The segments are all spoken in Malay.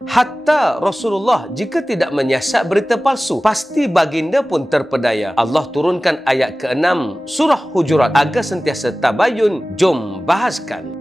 Hatta Rasulullah jika tidak menyiasat berita palsu, pasti baginda pun terpedaya. Allah turunkan ayat ke-6 surah Hujurat agar sentiasa tabayun. Jom bahaskan.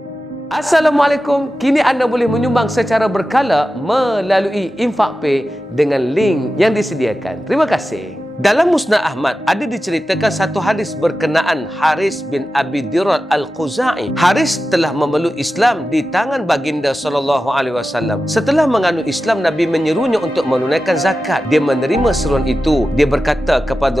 Assalamualaikum. Kini anda boleh menyumbang secara berkala melalui Infak Pay dengan link yang disediakan. Terima kasih. Dalam Musnad Ahmad ada diceritakan satu hadis berkenaan Haris bin Abi Dirat Al-Khuzai. Haris telah memeluk Islam di tangan baginda sallallahu alaihi wasallam. Setelah menganut Islam, Nabi menyerunya untuk menunaikan zakat. Dia menerima seruan itu. Dia berkata kepada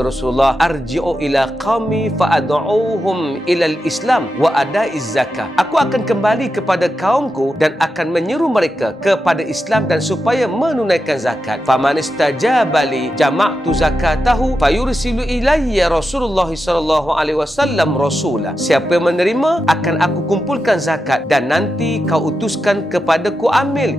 Rasulullah, "Arji'u ila qaumi fa'ad'uhum ila al-Islam wa ada'iz zakah." Aku akan kembali kepada kaumku dan akan menyeru mereka kepada Islam dan supaya menunaikan zakat. Faman istajaba li jama'tu zakat tahu fayursilu ilayya Rasulullah sallallahu alaihi wasallam rasula. Siapa yang menerima akan aku kumpulkan zakat dan nanti kau utuskan kepadaku amil.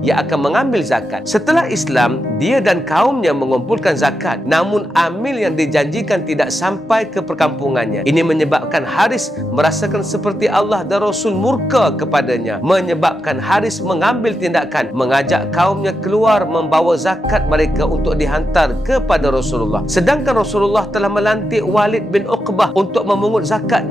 Yang akan mengambil zakat. Setelah Islam dia dan kaumnya mengumpulkan zakat. Namun amil yang dijanjikan tidak sampai ke perkampungannya. Ini menyebabkan Haris merasakan seperti Allah dan Rasul murka kepadanya. Menyebabkan Haris mengambil tindakan mengajak kaumnya keluar membawa zakat mereka untuk dihantar kepada Rasulullah. Sedang Sedangkan Rasulullah telah melantik Walid bin Uqbah untuk memungut zakat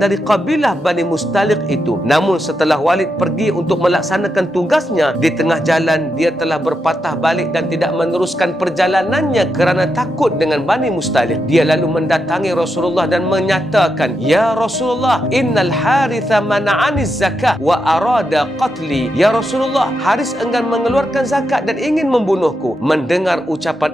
dari kabilah Bani Mustalik itu. Namun setelah Walid pergi untuk melaksanakan tugasnya, di tengah jalan dia telah berpatah balik dan tidak meneruskan perjalanannya kerana takut dengan Bani Mustalik. Dia lalu mendatangi Rasulullah dan menyatakan, Ya Rasulullah, innal haritha mana'ani zakah wa arada qatli. Ya Rasulullah, Haris enggan mengeluarkan zakat dan ingin membunuhku. Mendengar ucapan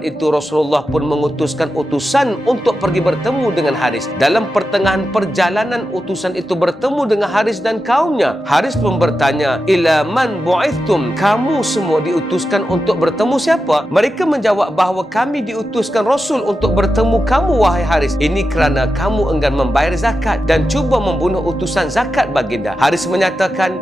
itu, Rasulullah pun mengutuskan utusan utusan untuk pergi bertemu dengan Haris. Dalam pertengahan perjalanan utusan itu bertemu dengan Haris dan kaumnya. Haris pun bertanya, "Ila man bu'ithtum?" Kamu semua diutuskan untuk bertemu siapa? Mereka menjawab bahawa kami diutuskan Rasul untuk bertemu kamu wahai Haris. Ini kerana kamu enggan membayar zakat dan cuba membunuh utusan zakat baginda. Haris menyatakan,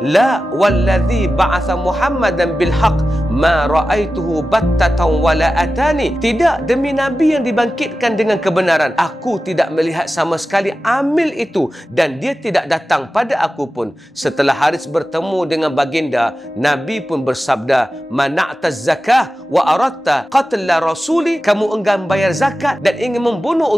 "La wallazi ba'atha Muhammadan bil haqq ma ra'aituhu battatan wala atani." Tidak demi nabi yang dibangkitkan dengan kebenaran. Aku tidak melihat sama sekali amil itu dan dia tidak datang pada aku pun. Setelah Haris bertemu dengan baginda, Nabi pun bersabda, "Mana'ta zakah wa aratta qatla rasuli?" Kamu enggan bayar zakat dan ingin membunuh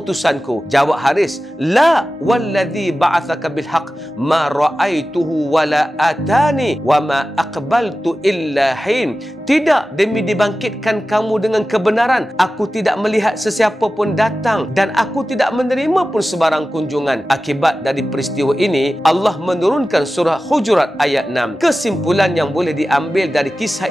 utusanku. Jawab Haris, "La wallazi ba'athaka bil haqq ma ra'aituhu wala atani wa ma aqbaltu illa hin." Tidak demi dibangkitkan kamu dengan kebenaran, aku tidak melihat sesiapa pun datang dan aku tidak menerima pun sebarang kunjungan. Akibat dari peristiwa ini, Allah menurunkan surah Hujurat ayat 6. Kesimpulan yang boleh diambil dari kisah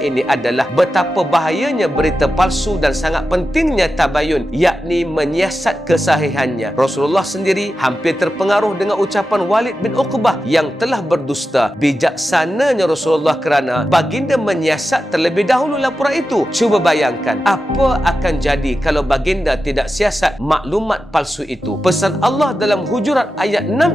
ini adalah betapa bahayanya berita palsu dan sangat pentingnya tabayun, yakni menyiasat kesahihannya. Rasulullah sendiri hampir terpengaruh dengan ucapan Walid bin Uqbah yang telah berdusta. Bijaksananya Rasulullah kerana baginda menyiasat terlebih dahulu laporan itu. Cuba bayangkan, apa akan jadi kalau baginda tidak siasat maklumat palsu itu. Pesan Allah dalam hujurat ayat 6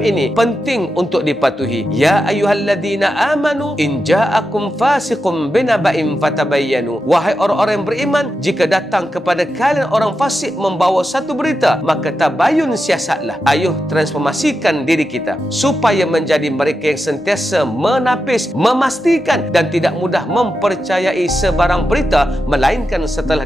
ini penting untuk dipatuhi. Ya ayyuhalladzina amanu in ja'akum fasiqun binaba'in fatabayyanu. Wahai orang-orang yang beriman, jika datang kepada kalian orang fasik membawa satu berita, maka tabayun siasatlah. Ayuh transformasikan diri kita supaya menjadi mereka yang sentiasa menapis, memastikan dan tidak mudah mempercayai sebarang berita melainkan setelah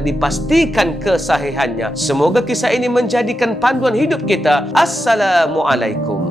dipastikan kesahihannya. Semoga kisah ini menjadikan panduan hidup kita. Assalamualaikum.